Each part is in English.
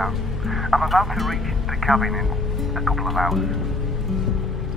I'm about to reach the cabin in a couple of hours.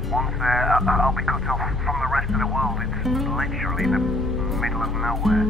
Once there, I- I'll be cut off from the rest of the world. It's literally the middle of nowhere.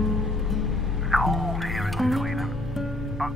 It's cold here in Sweden. But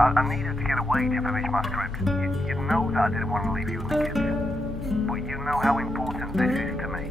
I, I needed to get away to finish my script. You, you know that I didn't want to leave you and the kids. But you know how important this is to me.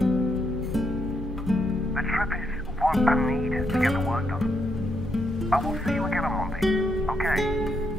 The trip is what I need to get the work done. I will see you again on Monday. Okay?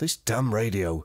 This damn radio.